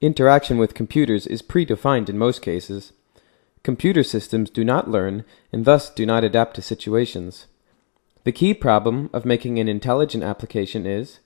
Interaction with computers is predefined in most cases. Computer systems do not learn and thus do not adapt to situations. The key problem of making an intelligent application is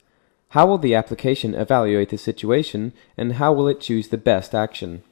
how will the application evaluate the situation and how will it choose the best action?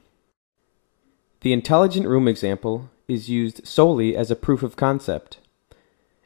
The intelligent room example is used solely as a proof of concept.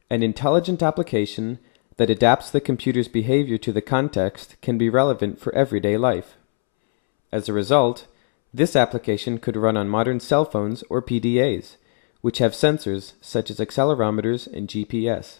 An intelligent application that adapts the computer's behavior to the context can be relevant for everyday life. As a result, this application could run on modern cell phones or PDAs, which have sensors such as accelerometers and GPS.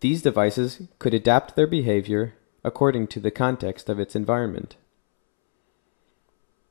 These devices could adapt their behavior according to the context of its environment.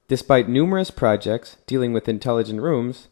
Despite numerous projects dealing with intelligent rooms,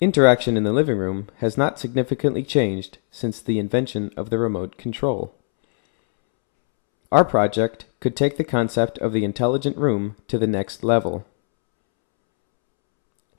interaction in the living room has not significantly changed since the invention of the remote control. Our project could take the concept of the intelligent room to the next level.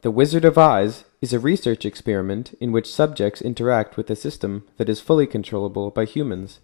The Wizard of Oz is a research experiment in which subjects interact with a system that is fully controllable by humans,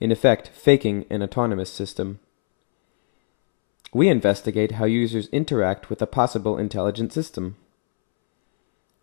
in effect faking an autonomous system. We investigate how users interact with a possible intelligent system.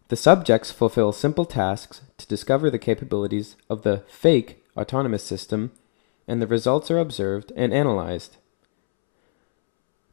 The subjects fulfill simple tasks to discover the capabilities of the fake autonomous system, and the results are observed and analyzed.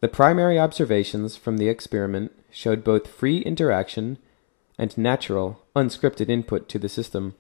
The primary observations from the experiment showed both free interaction and natural, unscripted input to the system.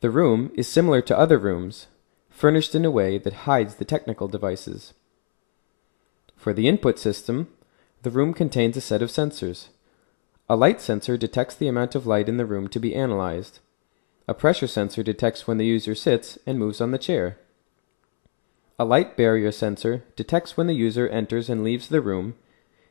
The room is similar to other rooms, furnished in a way that hides the technical devices. For the input system, the room contains a set of sensors. A light sensor detects the amount of light in the room to be analyzed. A pressure sensor detects when the user sits and moves on the chair. A light barrier sensor detects when the user enters and leaves the room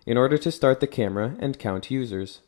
in order to start the camera and count users.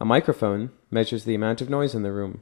A microphone measures the amount of noise in the room.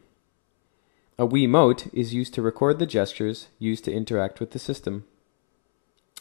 A Wiimote is used to record the gestures used to interact with the system.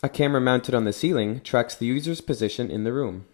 A camera mounted on the ceiling tracks the user's position in the room.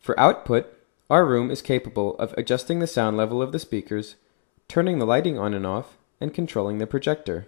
For output, our room is capable of adjusting the sound level of the speakers, turning the lighting on and off, and controlling the projector.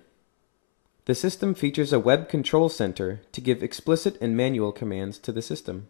The system features a web control center to give explicit and manual commands to the system.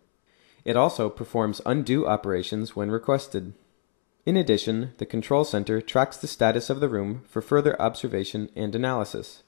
It also performs undo operations when requested. In addition, the control center tracks the status of the room for further observation and analysis.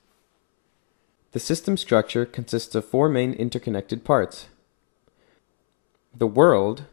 The system structure consists of four main interconnected parts. The world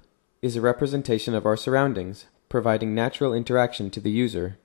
is a representation of our surroundings, providing natural interaction to the user.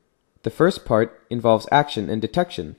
The first part involves action and detection,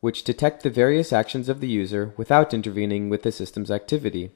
which detect the various actions of the user without intervening with the system's activity.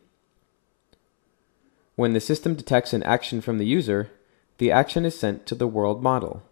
When the system detects an action from the user, the action is sent to the world model.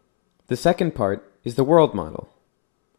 The second part is the world model,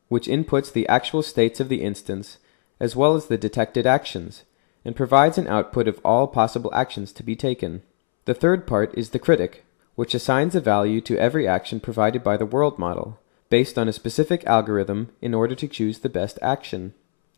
which inputs the actual states of the instance as well as the detected actions, and provides an output of all possible actions to be taken. The third part is the critic, which assigns a value to every action provided by the world model, based on a specific algorithm in order to choose the best action.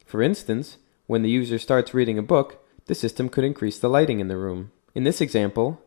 For instance, when the user starts reading a book, the system could increase the lighting in the room. In this example,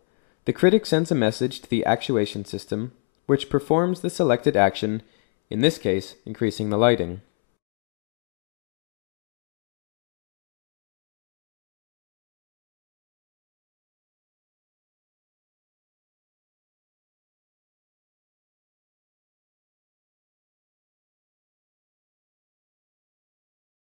the critic sends a message to the actuation system, which performs the selected action, in this case, increasing the lighting.